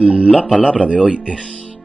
La palabra de hoy es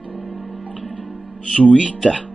Suita,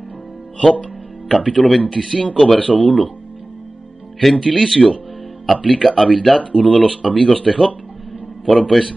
Job, capítulo 25, verso 1. Gentilicio aplica a uno de los amigos de Job. Fueron pues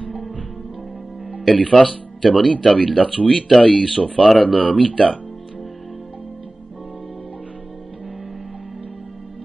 Elifaz Temanita, Bildad Suita y Sofar Naamita.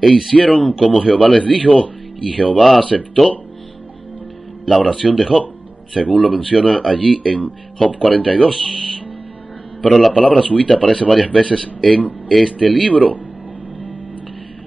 E hicieron como Jehová les dijo, y Jehová aceptó la oración de Job según lo menciona allí en Job 42. Pero la palabra suita aparece varias veces en este libro.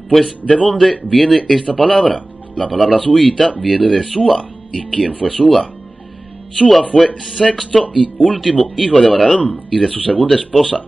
Pues, ¿de dónde viene esta palabra? La palabra suita viene de Sua. ¿Y quién fue Sua? Sua fue sexto y último hijo de Abraham y de su segunda esposa,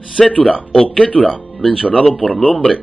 Setura o Ketura, mencionado por nombre.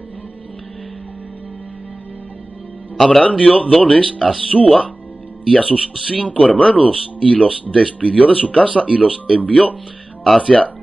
Abraham dio dones a Sua y a sus cinco hermanos y los despidió de su casa y los envió hacia,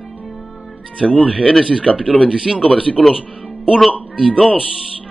según Génesis capítulo 25, versículos 1 y 2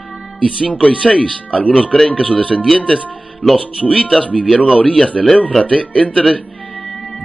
y 5 y 6. Algunos creen que sus descendientes, los suitas, vivieron a orillas del Éufrate entre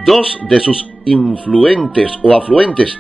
dos de sus influentes o afluentes,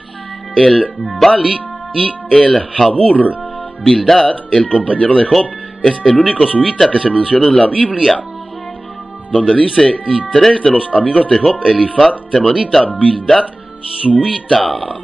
el Bali y el Jabur. Bildad, el compañero de Job, es el único suita que se menciona en la Biblia donde dice, y tres de los amigos de Job, Elifat, Temanita, Bildad, Suita.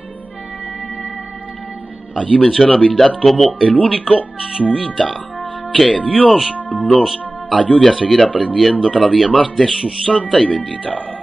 Allí menciona Bildad como el único Suita. Que Dios nos ayude a seguir aprendiendo cada día más de su santa y bendita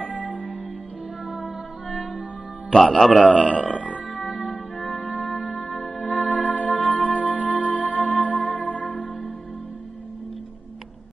palabra.